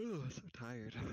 Oh, I'm so tired.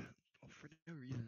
Oh, for no reason.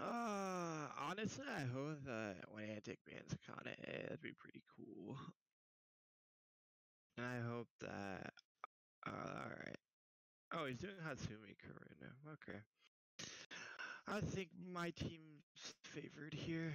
Uh, honestly, I hope that when Antic Man's on it, it'd be pretty cool. And I hope that. Uh, alright. Oh, he's doing Hatsumi now. Okay. I think my team's favored here.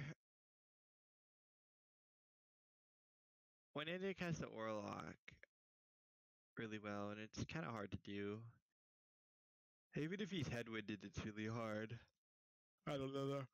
OneAntic has the Orlock really well, and it's kind of hard to do. Even if he's headwinded, it's really hard. I don't know though.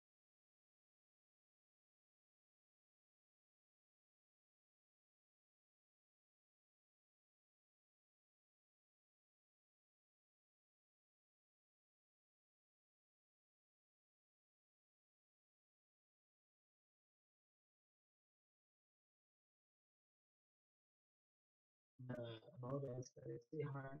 Uh, models, but it's pretty hard.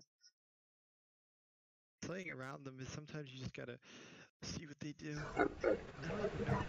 Playing around them is sometimes you just gotta see what they do. I'm sorry. Don't even know.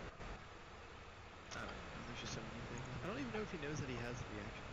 I don't. There's just so many things. I don't even know if he knows that he has the reaction.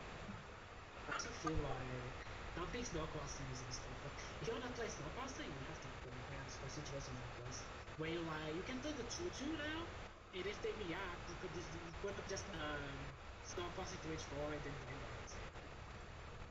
I also feel like not being snowcrossing and stuff. But if you wanna play snowcrossing, you have to play hands for situations like this. Where you like you can do the two two now, and if they react, you could just you could just um snowcrossing to reach forward and then play that.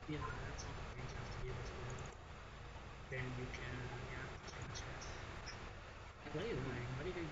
You know, that's all the things you have to be able to do. Then you can yeah, change it. Like, what are you doing? What are you doing?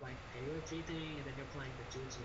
Like, are you retreating and then you're playing the two two?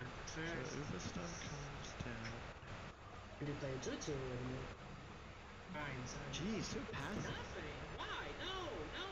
At So first, if the stun comes down. when you play two two and you Fine, so Geez, so passive. Nothing. Why? No, no.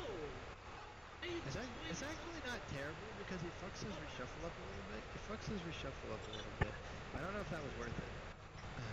Why you Is that destroying it's actually not terrible because he fucks his reshuffle up a little bit. He fucks his reshuffle up a little bit. I don't know if that was worth it.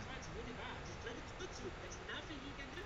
That's it's really bad. There's nothing you can do.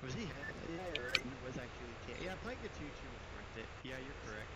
Was he? Yeah, you're right. He was actually. Yeah, playing the two two was worth it. Yeah, you're correct.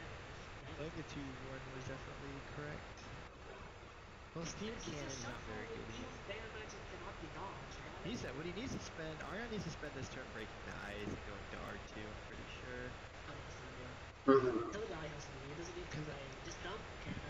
Playing the two one was definitely correct. Well, Steam Cannon's not very good. He said what he needs to spend. ArYahn needs to spend this turn breaking the eyes and going to R two. I'm pretty sure. 100%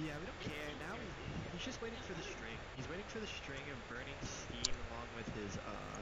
Yeah, we don't care. Now he's, he's just waiting for the string. He's waiting for the string of burning steam along with his uh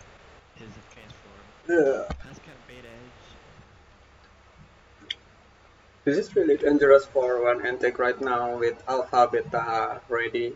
his transform. Yeah. That's kind of beta edge. This is really dangerous for OneAntic right now with Alpha Beta ready.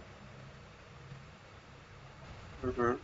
Mm-hmm.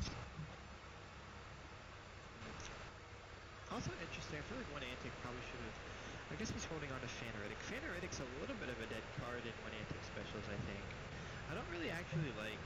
Also interesting. I feel like OneAntic probably should have. I guess he's holding on to Phaneritic. Phaneritic's a little bit of a dead card in OneAntic specials. I think. I don't really actually like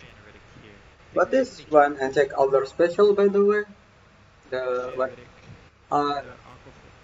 Phaneritic here. What is OneAntic Elder special by the way? The what? Phaneritic, Uh, the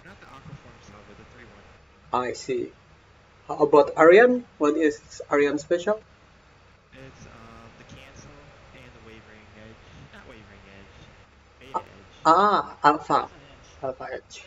not the Aquaform Salva, the three one. I see. How about ArYahn? What is ArYahn special? It's um the cancel and the wavering edge. Not wavering edge. Beta edge. Ah, Alpha. Alpha edge. Alpha Edge.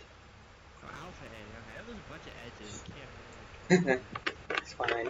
Oh, alpha edge. Okay, there's a bunch of edges. You Can't really like, it's fine.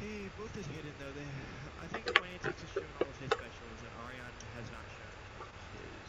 Hey, both is hidden though. They, I think OneAntic has shown all of his specials, and ArYahn has not shown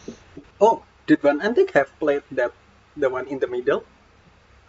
his. Oh, did OneAntic have played that the one in the middle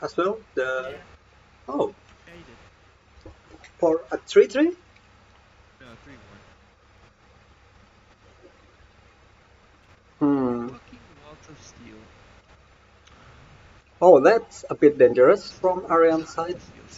as well? The Yeah. oh Yeah, he did. for a three three? No, three one. Hmm. Fucking Vault of Steel. Oh, that's a bit dangerous from ArYahn's Vault side. of Steels.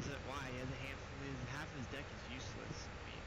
Is it why? He has a handful. His, half his deck is useless. I mean,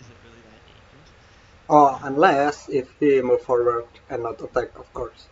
is it really that dangerous? Oh, unless if he move forward and not attack, of course.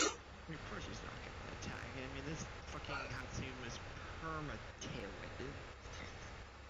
I mean, of course he's not gonna attack. I mean, this fucking Hatsune was perma tailwinded.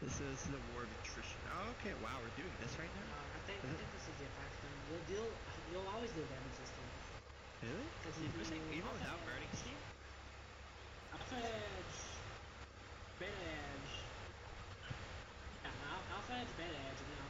This is, this is a war of attrition. Oh, okay, wow, we're doing this right Uh, now. I think I Is it? think this is the effect. And you'll deal. You'll always deal damage this turn. Really? Because You're if pushing you even alpha without burning edge- steam? Alpha edge. Beta edge. Yeah, edge, and then.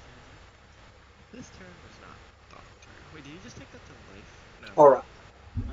This turn was not thought through. Wait, did you just take that to life? No. Aura. Um,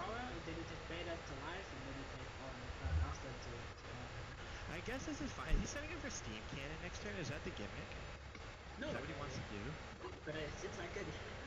aura, and then you take beta to life, and then you take aura, uh, alpha to, to uh, I guess this is fine. Is he setting up for steam cannon next turn? Is that the gimmick? No, Is that what he wants to do? but it seems like it has.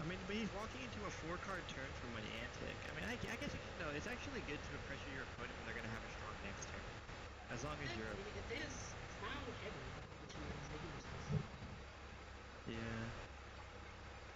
I mean, but he's walking into a four-card turn from an antic. I mean, I, I guess no. It's actually good to pressure your opponent when they're gonna have a strong next turn, as long as you're. It is. It's heavy, which means they can do stuff. Yeah.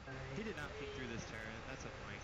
Uh, He did not think through this turn. That's a point.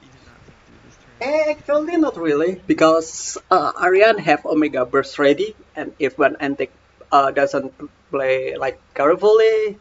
He did not think through this turn. Actually, not really, because uh, ArYahn have Omega Burst ready, and if OneAntic uh, doesn't play like carefully,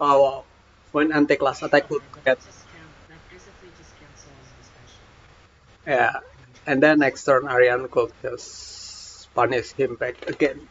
uh, OneAntic last attack would get just can that basically just cancels the special. yeah, and then next turn ArYahn could just punish him back again.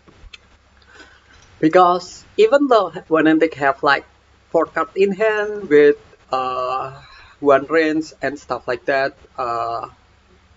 Because even though OneAntic have like four cards in hand with uh, one range and stuff like that, uh,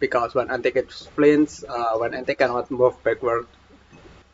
because OneAntic it splints, uh, OneAntic cannot move backward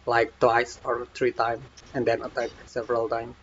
like twice or three times and then attack several times.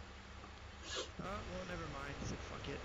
Uh, well, never mind. He said fuck it.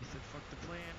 He said fuck the plan.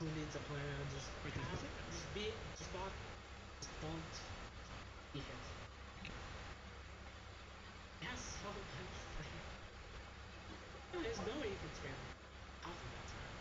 Who needs a plan? Just Wait, there's have, nothing? just be, just not, just don't be hit. Yes, how much There's no way you can spam alpha that time.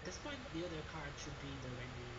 At this point, the other card should be the Renly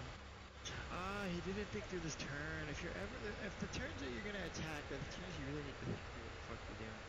chat. Ah, he didn't think through this turn. If you're ever, if the turns that you're gonna attack, are the turns you really need to think through what the fuck you're doing.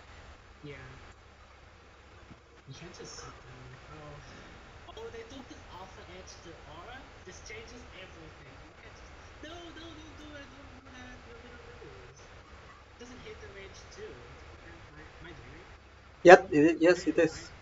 Yeah. You can't just sit there. Oh. Oh, they took this alpha edge to aura. This changes everything. You can't just. No, no, don't do it. Don't do that. You're gonna lose. Doesn't hit the range too. Am I, am I dreaming? Yep, it, is- yes, it is.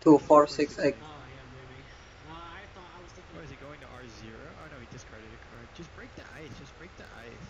Two, four, six, eight. Oh, I am dreaming. Uh, I thought I was thinking. Oh, is he going to R0? Oh no, he discarded a card. Just break the ice. Just break the ice.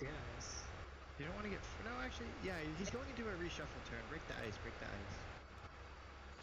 Yes. You don't want to get. No, actually, yeah, he's going into a reshuffle turn. Break the ice. Break the ice.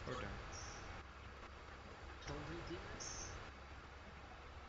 Or darn. Don't we do this?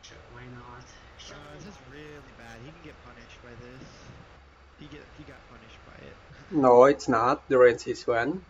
Sure, why not? Sure. Uh, this is really bad. He can get punished by this. He get he got punished by it. No, it's not. The range is one.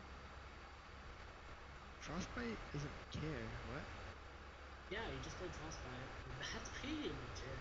Frostbite doesn't care. What? Yeah, you just played Frostbite. That's pretty much it.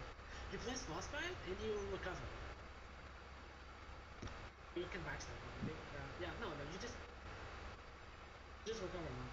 You play Frostbite and you recover. You can backstab on it. Uh, yeah, no, no, you just just recover now.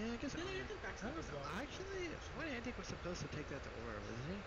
Yeah, I guess. No, no, you Honor- can I backstab don't as know. well. Actually, OneAntic was supposed to take that to Aura, wasn't he?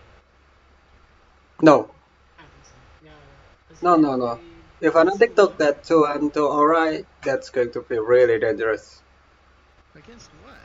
No. I think so. Yeah. 'cause No, no, no. actually- If OneAntic took that to and to alright, that's going to be really dangerous. Against what?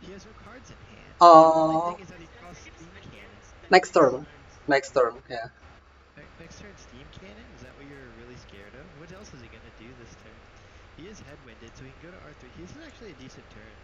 He has no cards in hand. Uh, the only thing is that he It's crossed against- Steam against Cannon. the Next turn. Next turn, yeah. Next turn, Steam Cannon? Is that what you're really scared of? What else is he gonna do this turn? He is headwinded, so he can go to R3. This is actually a decent turn.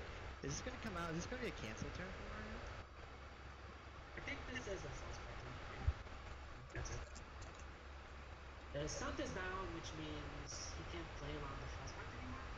Is this gonna come out? Is this gonna be a cancel turn for Mario? I think this is a turn. That's it. The stunt is down, which means he can't play around the Frostbite anymore.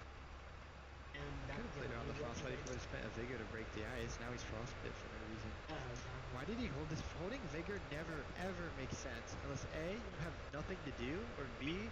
And that Could have played around the Frostbite he would have spent a Vigor to break the ice. Now he's Frostbit for no reason. Yeah, exactly. Why did he hold this? Holding Vigor never ever makes sense unless A, you have nothing to do, or B,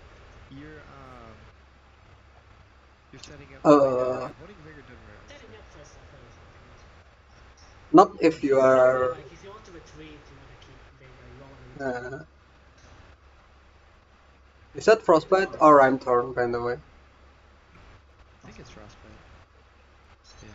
you're um you're setting up. Uh, holding Vigor doesn't really make Setting sense. up for something or something else. Not if you are. Like, if you want to retreat, you want to keep Vega, you don't want to retreat. Uh, is that Frostbite or Rhyme Thorn, by the way? I think it's Frostbite. Yeah.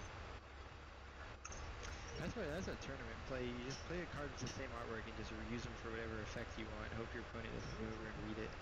That's why that's a tournament play. You just play a card with the same artwork and just use them for whatever effect you want. Hope your opponent doesn't go over and read it.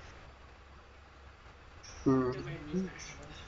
Hmm. The main reason I have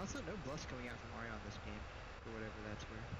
Also, no bluffs coming out from Mario on this game, for whatever that's worth.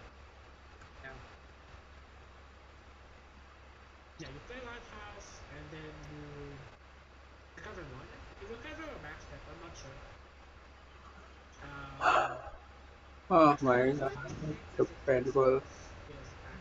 Yeah. Yeah, you play Lifehouse, and then you recover one. You recover a backstep, I'm not sure. Um, Oh backstep my is god, fine, I think, so 'cause it painful. cancels his back.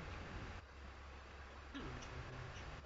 I don't know which one I'm actually.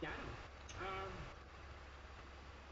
Yeah, I don't know. Um,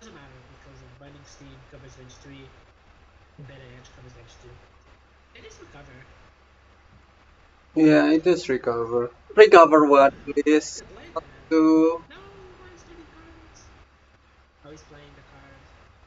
doesn't matter because of Binding Steam covers range 3, Beta Edge covers range 2. It is recover. Yeah, it is recover. Recover what, please? Good play Not then. to. No, why is doing cards? Oh, he's playing the card.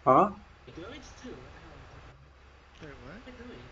Huh? If you're 2, what the hell are you talking about? Wait, what? What are you doing?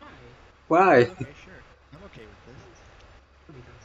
Why? Why? Okay, sure. I'm okay with this. What are you doing?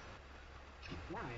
Why?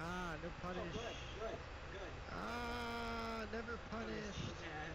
Ah, no Oh, good, good, good. Ah, never punished. Jazz.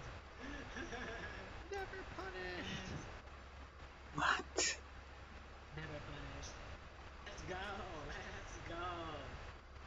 Never punished. What? Never punished. Let's go, let's go.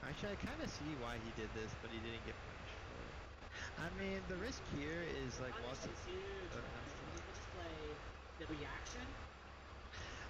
Actually, I kind of see why he did this, but he didn't get punished for it. I mean, the risk here is like Punish lots of. is huge. Uh, man. You play the reaction.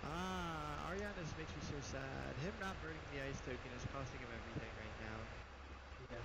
Ah, Ariana's makes me so sad. Him not burning the ice token is costing him everything right now. Yeah.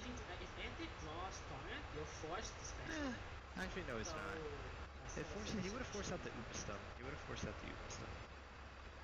If, you, if Antic draws torrent, you're forced to special. Actually, no, it's not. It forced, he would have forced out the UPA Stump. He would have forced out the UPA Stump.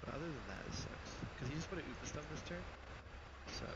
But other than that, it sucks. Because he just put a UPA Stump this turn. So.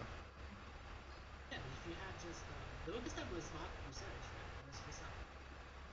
Yeah, if you had just. Uh, the UPA Stump was not research, right? It was just not.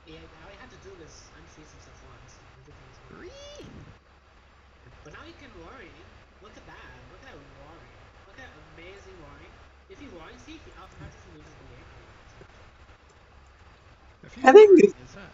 Yeah, now he had to do this unfreeze himself once. Three! But now he can worry. Look at that. Look at that worry. Look at that amazing worry. If he worries, he, he automatically loses the game. If you I think win, this- is that?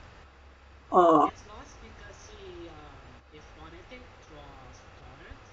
Uh, It's lost because he, um, if Monetic draws torrent,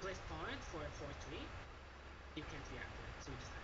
plays torrent for 4-3, you can't react to it, so you just die.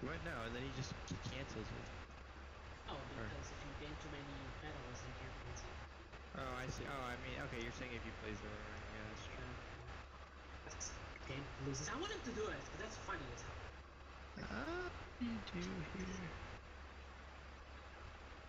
What? No, and then he just he cancels it. Oh, because if you gain too many petals, you can't cancel. Oh, I see. Oh, I mean, okay, you're saying if he plays the ring, yeah, that's true. That's game loses. I want him to do it, but that's funny as hell. Ah, you do here.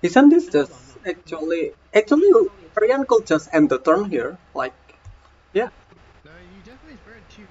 Isn't this just actually actually Ryan could just end the turn here? Like, yeah. No, you definitely burn two.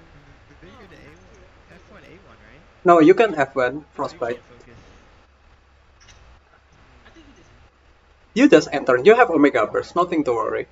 Then you're to A1, F1, A1, right? No, you can F1 So you frostbite. can't focus. I think we just You just enter. You have Omega Burst. Nothing to worry.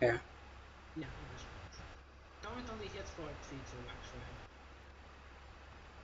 Yeah. Yeah, I'm not sure. Torrent only hits for 3 2, actually.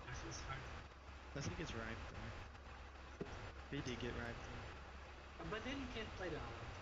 Actually, it's hard. Unless he gets rhymed though. He did get rhymed though. But then you can't play the all out.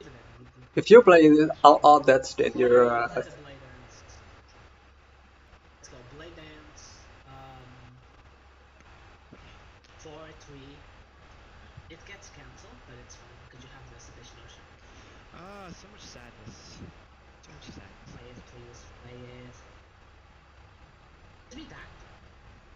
Even then, you can If you play out, that's dangerous. Let's go Blade Dance. Let's go Blade Dance. Um, 4 3. It gets cancelled, but it's fine because you have this additional shot. Ah, so much sadness. So much sadness. Play it, please. Play it. Did we that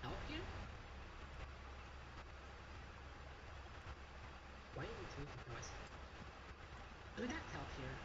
help here? Why are we taking noise? Did we that help here?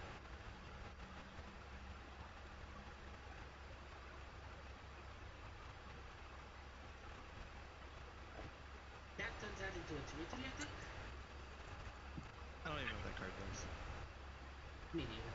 That turns out into a 3 3, I don't even know what that card does. Me neither.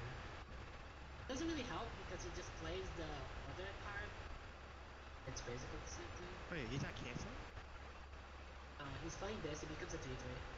Doesn't really help because it just plays the other card. It's basically the same thing. Wait, he's not canceling? Uh, he's playing this, it becomes a 3 3.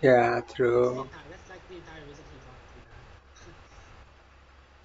Yeah, true. that's like the entire reason he brought three down.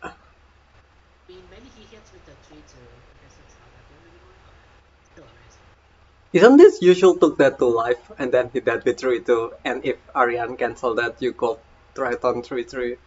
I mean, maybe he hits with the 3 2. I guess that's how that one anymore. Still amazing. Isn't this usual took that to life and then hit that with 3 2? And if ArYahn cancel that, you got Triton 3 3.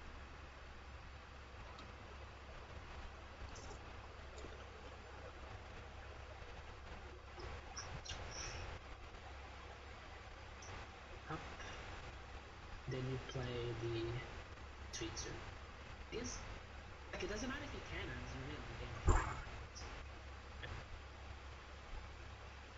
Up. Then you play the 3 2. Yes? Like, it doesn't matter if he cannons, you win the game.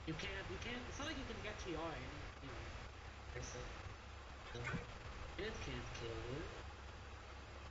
You can't, you can't, it's not like you can get 3 R and, you know, that's it. So, it can't kill you.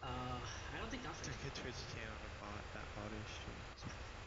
Uh, I don't think that's Took a Twitch channel to bot that auto streams. no. Just being cool with that, I suppose. Now you play the 3 2. and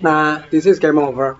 Nah, this is game over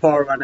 For. Why?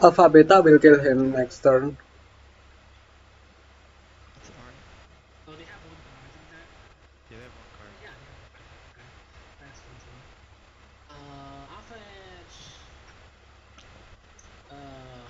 Alpha Beta will kill him next turn. It's alright. Oh, they have one card in there? Yeah, they have one card. Yeah, they have one card. Okay. That's one too. Uh, Alpha Edge. Uh,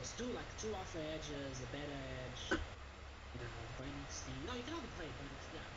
let's do like two Alpha Edges, a Beta Edge, you know, Burning Steam. No, you can only play Burning Steam. Yeah.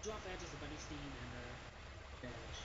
Two Edges, a Burning Steam, and uh, a Beta Edge.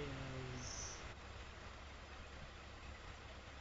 Is.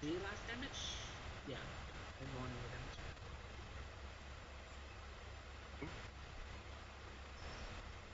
Three life damage? Yeah. And one more damage.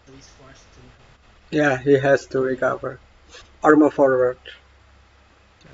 So he's forced to Yeah, he has to recover. Armor forward. God.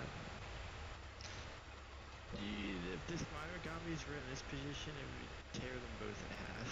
Dude, if this Monogami's were in this position, it would tear them both in half.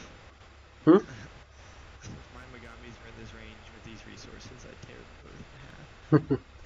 Hmm? if my Megami's were in this range with these resources, I'd tear both in half.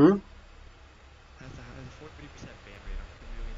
Hmm? That's a 40% ban rate on really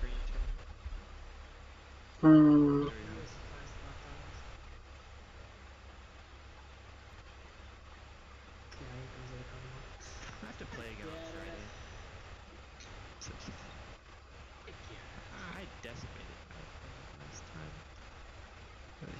crazy Hmm. I have to play uh, I decimated my last time.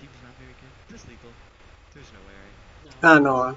He was not very good. Legal. There's no way. I know.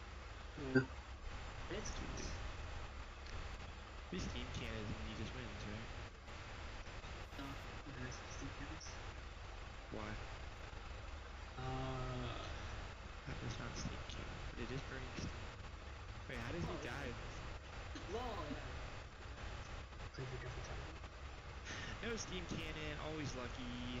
Lucky.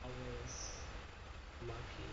Always lucky.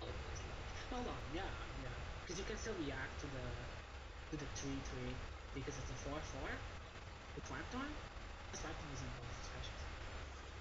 Always lucky. Hold on, yeah, yeah. Because you can still react to the to the three three because it's a four four. The time. The is in both specials.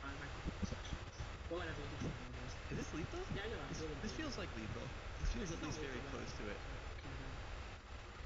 I might not both specials. Or whatever you for numbers. Is this lethal? Yeah, you're right. This, you're this right. feels like lethal. This feels at least very close to it.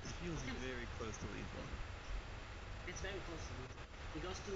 This feels very close to lethal. It's very close to lethal. He goes to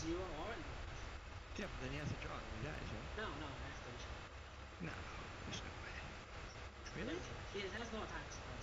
zero or. Yeah, but then he has to draw and he dies, right? No, no, that's the issue. No, there's no way. Really? He has no attacks. but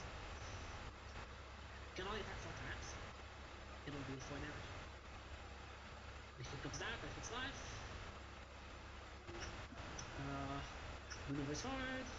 Can only attack four times. It'll be four damage. If he comes back, if it's life. Uh, maneuvers forward.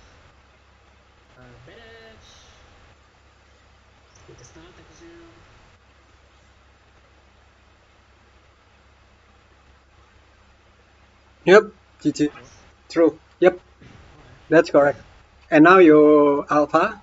Uh, bed edge. With the stun, I presume. Yep, GG. True. Yep, that's correct. And now your alpha.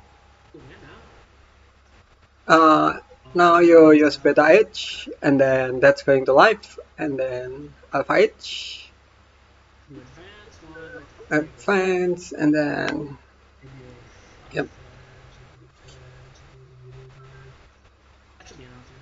Now. Uh, now you use beta edge, and then that's going to life, and then alpha edge, You advance one. with- advance, and then Yep. That should be enough. yeah.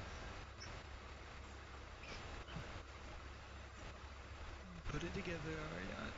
Put it together, ArYahn.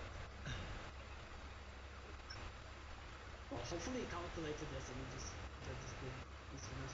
Well, hopefully he calculated this and he just did this thing. This one.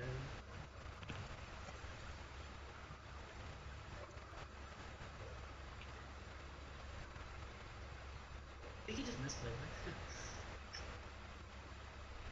Um, I think he just misplayed it.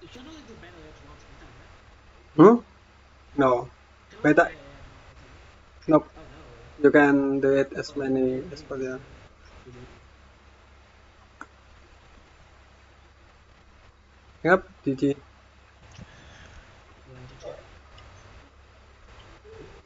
you can only do beta edge once per time, right? hmm? No, You Better- do edge once per time. nope. Oh no. You can do it as many as possible. Yep, GG.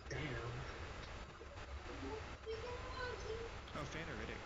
Damn. Oh, Phaneritic.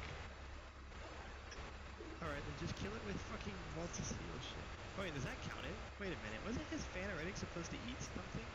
Alright, then just kill it with fucking Vault of Steel shit. Oh, wait, does that count it? Wait a minute, wasn't his Phaneritic supposed to eat something?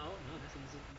Oh no, nothing is equal.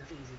Nothing is.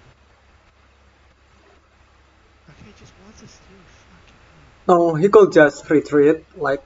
Okay, just Vault Steel, fucking hell. No, he could just retreat, like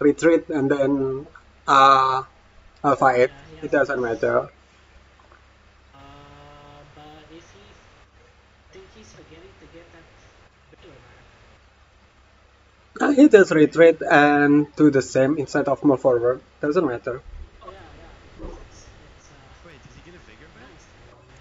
retreat and then uh alpha edge. It doesn't matter. Uh, but if he he's forgetting to get that better back. Uh, he just retreat and do the same instead of move forward. Doesn't matter. Oh yeah, yeah, because it's it's uh Wait, does he get a Vigor back? nice.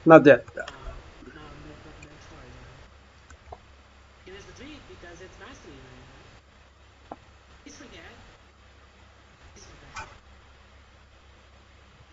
Not yet. Uh, no, no, not the next story. No. It is the tweet because it's mastery. Man. He's forget. He's forgot.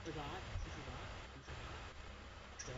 Forgot. He forgot. He forgot. Let's go.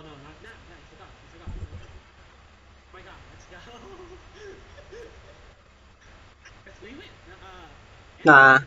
Oh no, not not not. He forgot. He forgot. Oh my god, let's go. we win. Uh, Nah. anything if This happens. Don't flinch because cancels.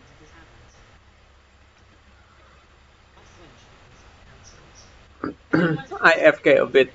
I FK a bit.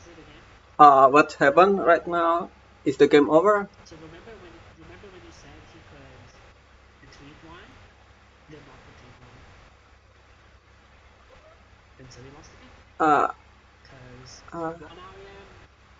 Threw the game. Uh, what happened right now? Is the game over? So remember when remember when you said he could retweet one, then not retweet one. Until he lost the game. Uh, Because uh, one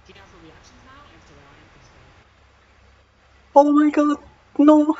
he has the reactions now and two ArYahn can stay. oh my god, no.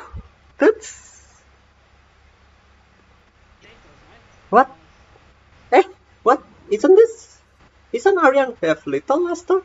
That's... Dave does, right? What? Uh, Eh, what? Isn't this... Isn't ArYahn have Little Master?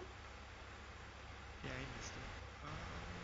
Yeah, he missed it. Um,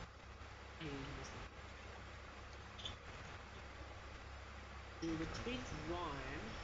hey, he missed it. You retweet one.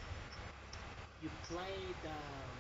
You played um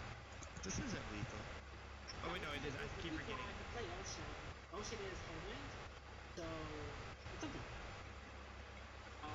this isn't lethal. Oh wait, no, it is. I keep You forgetting. can play Ocean. Ocean is headwind, so it's something. Uh,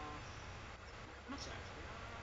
I'm not sure actually. Uh,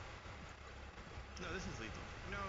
No, this is lethal. No.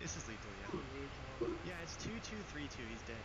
This is lethal, yeah. Cow. Yeah, it's 2 2 3 2. He's dead.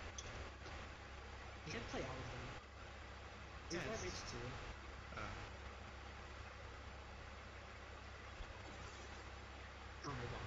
You can play all of them. He's Yes. leverage too. Uh, Oh my god.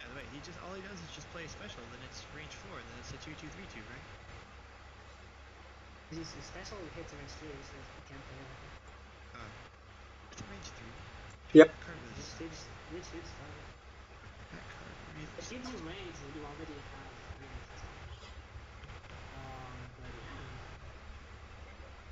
By the way, he just all he does is just play a special, then it's range 4, and then it's a 2 2 3 2, right? His his special hits range two, so he can't play like that. Uh, it's a range 3. Yep. That card really Which sucks. which feeds fine. That card really It sucks. gives you range when you already have range. Um, but yeah.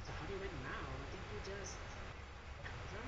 So how do you win now? I think you just counter.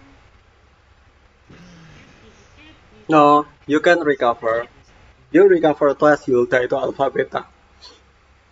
You can't beat- you can't beat No, you can recover. You can't beat them. You recover twice, you'll die to Alpha Beta.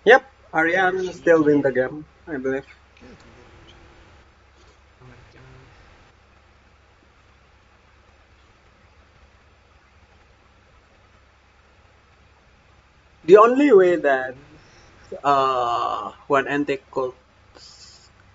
Yep, ArYahn still win the game, I believe. The only way that uh, OneAntic could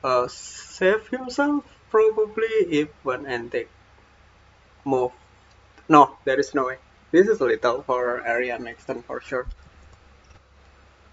uh, save himself probably if OneAntic move. No, there is no way. This is a little for ArYahn next turn for sure.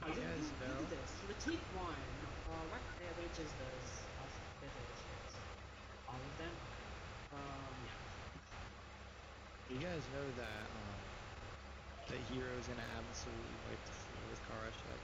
Oh, you, you, Yes, you no. do this. You retweet one. Uh, what uh, ranges does Alpha Beta hit? All of them? Um, yeah. You guys know that um, the hero's gonna absolutely wipe the floor with Karashek.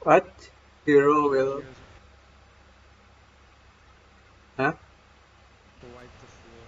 What? Hero will. Huh? wipe the floor.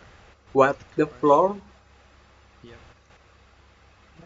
What? The floor? Yep.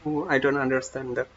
Oh, I don't understand that.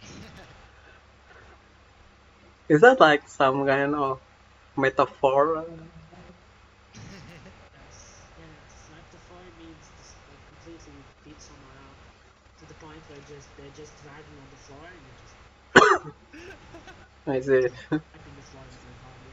Is that like some kind of metaphor? Yes, yes. Snipe the four means just like completely beat someone up to the point where just they're just dragging on the floor and you're just I see. wiping the floor with your body.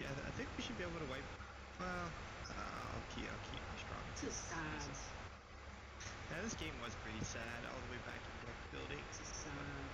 yeah, I think we should be able to wipe. Well, uh, I'll keep, I'll keep my strong. This is sad. Yeah, this game was pretty sad all the way back in Black Building. This is sad.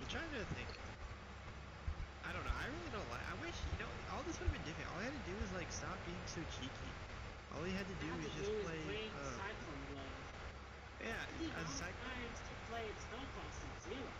I'm trying to think. I don't know. I really don't like. I wish you know all this would have been different. All I had to do was like stop being so cheeky. All he had to do was just do play. bring Uh, Cyclone Blow. yeah, The as Cyclone. times he played Snowcross is zero.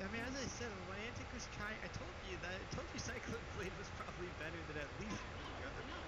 I mean, as I said, OneAntic was trying, I told you that. I told you Cyclone Blade was probably better than at least the know, I other. know.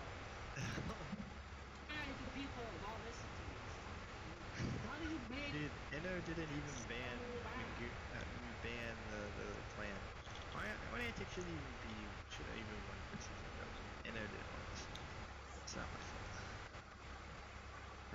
Why do people not listen to this? How do you make Dude, Eno didn't even ban uh, ban the, the clan. Why, why Antic shouldn't even be should have even won for season goes. Eno did once. It's not my fault.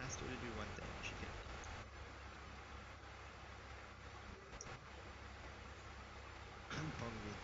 Asked her to do one thing, she did. I'm bungled.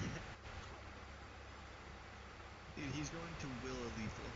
Dude, he's going to will a lethal.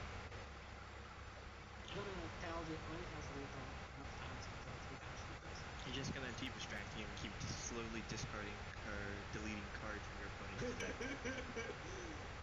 I'm gonna tell the only lethal enough times to tell three passions. You're just gonna keep distracting him and keep slowly discarding or deleting cards from your opponent's deck.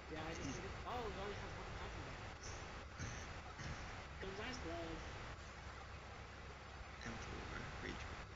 yeah, I just did it. Oh, it only has one card in there. Congrats, bro. Emperor, Rage Quit.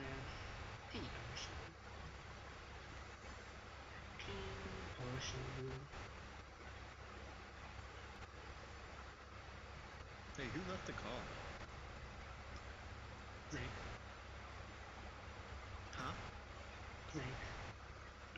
And King Ocean. King Ocean. Hey, who left the call? Zach. Huh? Zach.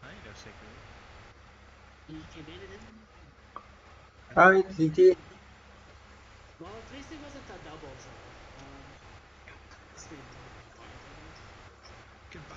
I ain't no secret. He came in and then. It's GG. Well, at least it wasn't a double, so. Um, it's been Goodbye.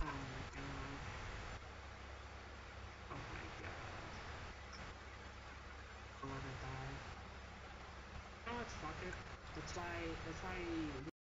Oh my god. Oh my god. I